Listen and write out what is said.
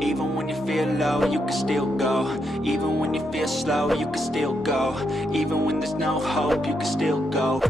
Even when you feel low, you can still go. Even when you feel slow, you can still go. Even when there's no hope, you can still go.